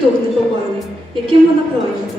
дух непокорний, яким вона пройнята.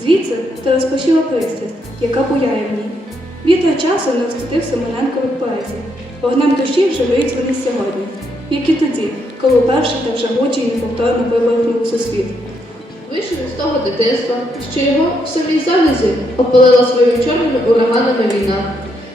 Звідси та розпочила пристрасть, яка буяє в ній. Вітер часу не остатив Семененкових поезій. Вогнем душі вже горить вони сьогодні, як і тоді, коли вперше так жагуче і неповторно вибухнув у світ. Вийшов з того дитинства, що його в самій залізі опалила своїми чорними ураганами війна.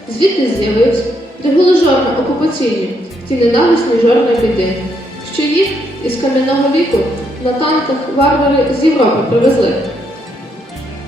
Звідти з'явився, де були жорна окупаційні, ті ненависні жорна біди, що їх із кам'яного віку на танках варвари з Європи привезли.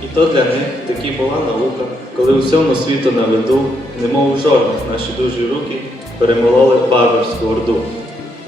І то для них таки була наука, коли усьому світу на виду, немов у жорнах наші дужі руки перемололи варварську орду.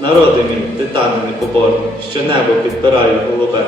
Народи мій, титани непоборні, що небо підпирає голубе.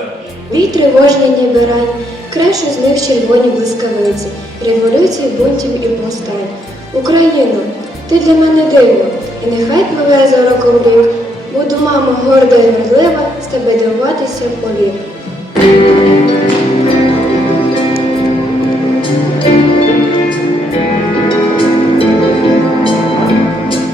Бій тривожний ніби рань, крешу з них червоні блискавиці, революції, бунтів і повстань. Україно, ти для мене диво, і нехай пливе за роком вік. Буду, мамо, горда і вродлива, з тебе дивуватися повік.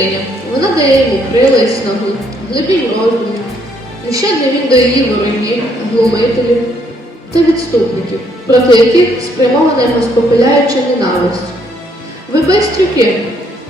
Святиня. Вона дає йому крила і снагу, глибінь розуму. Нещадно він до її ворогів, глумителів та відступників, проти яких спрямована його спопиляюча ненависть. Ви байстрюки,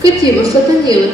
катів осатаніли,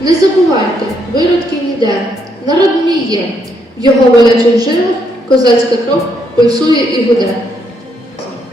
не забувайте, виродки ніде, народ не є, в його волячих жилах козацька кров пульсує і гуде.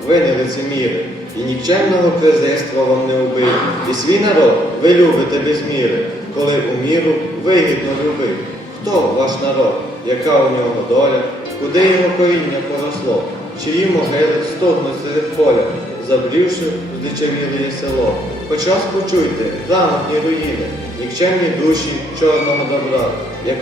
Ви не лицеміри, і нікчемного презирства вам не убив. І свій народ ви любите без міри, коли у міру вигідно любив. Хто ваш народ, яка у нього доля, куди його коріння поросло, чиї могили стогнуть серед поля, забрівши здичавіле село. Хоч раз почуйте, грамотні руїни, нікчемні душі чорного добра, як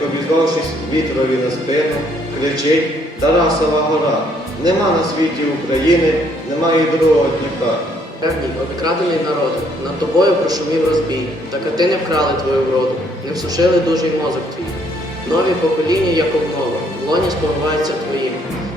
обізвавшись вітрові на спину, кричить Тарасова гора. Нема на світі України, немає другого Дніпра. Древній, обікрадений народу, над тобою прошумів розбій, та кати не вкрали твою вроду, не всушили дужий мозок твій. Нові покоління, як обнова, в лоні спомиваються твоїм,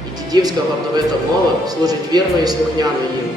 і дідівська горновита мова служить вірно і слухняно їм.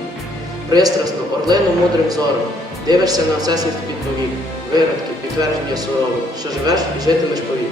Пристрасно, орлину мудрим зором, дивишся на всесвіт підповік, виродки, підтвердження сурове, що живеш і житимеш повік.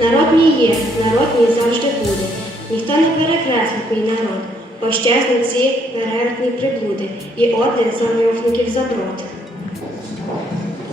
Народ мій є, народ мій завжди буде. Ніхто не перекреслить мій народ, щезнуть ці перевертні приблуди, і орден замовників заброд.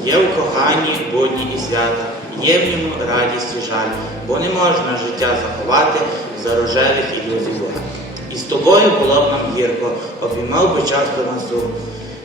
Є у коханні будні і свята, є в ньому радість і жаль, бо не можна життя заховати за рожевих ілюзій зла. І з тобою було б нам гірко, обіймав би часто насу.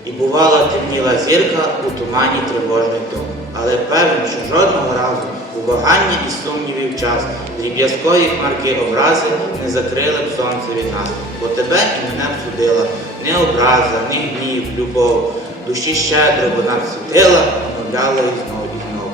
І бувала темніла зірка у тумані тривожних дум. Але певен, що жодного разу у ваганні і сумнівів час дріб'язкої хмарки образи не закрили б сонце від нас, бо тебе і мене б судила не образа, не гнів, любов. Душі щедро вона світила, обновляла і знов і знов.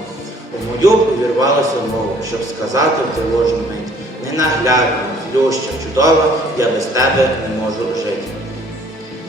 У мою увірвалася мова, щоб сказати в тривожну мить. Ненаглядна, злюща, чудова, я без тебе не можу жити.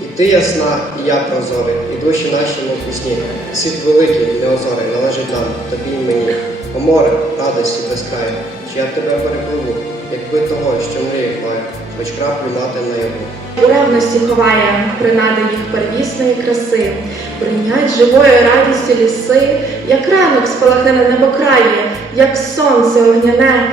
І ти ясна, і я прозорий, і душі наші мов пісні. Світ великий, неозорий, належить нам, тобі і мені. О море, радості без краю, чи я тебе перепливу, якби того, що мріє маю, хоч краплю мати на його. У ревності ховає принади їх первісної краси, бронять живою радістю ліси, як ранок спалахне на небокраї, як сонце огняне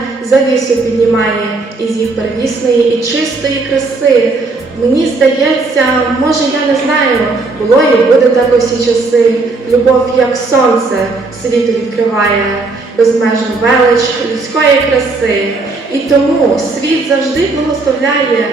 завісу піднімає із їх первісної і чистої краси. Мені здається, може, я не знаю, було і буде так у всі часи. Любов, як сонце, світу відкриває, безмежну велич людської краси. І тому світ завжди благословляє.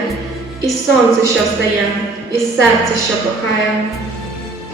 І сонце, що встає, і серце, що кохає.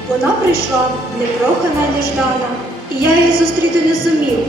Вона прийшла непрохана й неждана, і я її зустріти не зумів.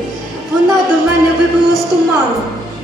Вона до мене вибила з туману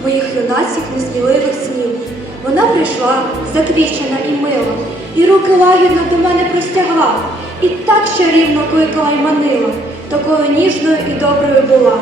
моїх юнацьких несміливих снів. Вона прийшла, заквічена і мила, і руки лагідно до мене простягла, і так чарівно кликала й манила, такою ніжною і доброю була.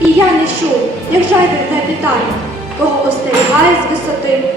І я не чув, як жайверне питання, кого остерігає з висоти.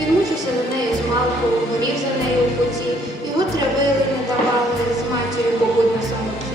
Він мучився за нею з малку, горів за нею у путі, його травили, не давали, з матір'ю побудь на самоті.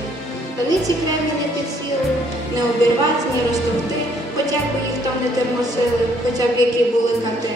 Велиці кремні не підсіли, не обірвати, не розтовти, хоча їх там не термосили, хоча б які були кати.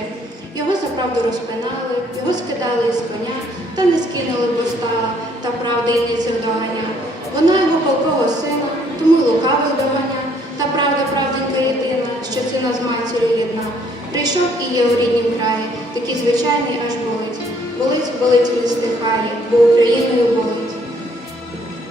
Його за правду розпинали, його скидали із коня, та не скинули, бо стала, та правда й ниців доганя. Вона його полкого сина, тому й лукавих доганя, та правда, правденька єдина, що сина з матір'ю єдна. Прийшов і є у ріднім краї, такий звичайний аж болить. Болить, болить і не стихає, бо Україною болить.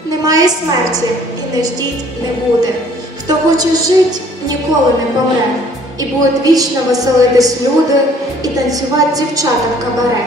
Немає смерті, і не ждіть не буде. Хто хоче жить, ніколи не помре. І будуть вічно веселитись люди, і танцювати дівчата в кабаре.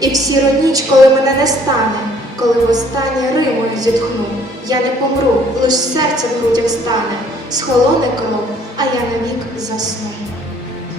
І всі ніч, коли мене не стане, коли востаннє римою зітхну, я не помру, лиш серце в грудях стане, схолоне кров, а я навік засну.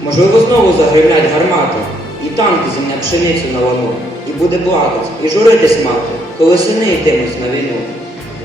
Можливо, знову загримлять гармати, і танки зімня пшеницю на лану, і буде плакать, і журитись мати, коли сини йтимуть на війну.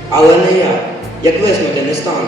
Але не я, як виснути не стану,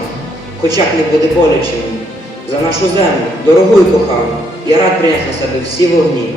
хоч як не буде боляче мені. За нашу землю, дорогу й кохану, я рад прийняти на себе всі вогні.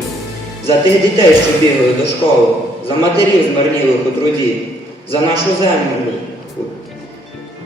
За тих дітей, що бігають до школи, за матерів змарнілих у труді, за нашу землю.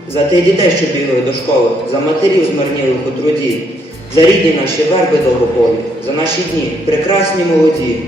За тих дітей, що бігають до школи, за матерів змарнілих у труді, за рідні наші верби довгополі, за наші дні, прекрасні молоді.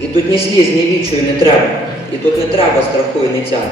І тут ні сліз, ні відчую не треба, і тут не треба страху і ниття.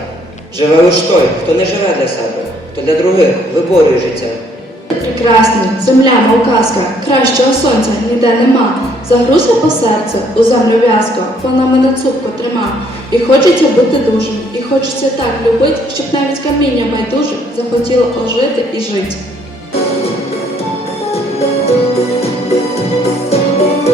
Живе лиш той, хто не живе для себе, хто для других виборює життя. Прекрасний, земля, мов казка, кращого сонця ніде нема. Загрузла по серце, у землю в'язко, вона мене цупко трима. І хочеться бути дужим, і хочеться так любить, щоб навіть каміння байдуже захотіло ожити і жить.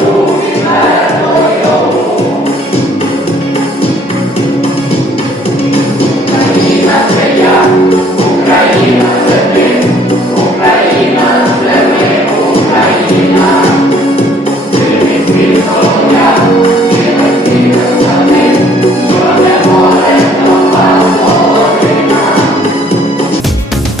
Дух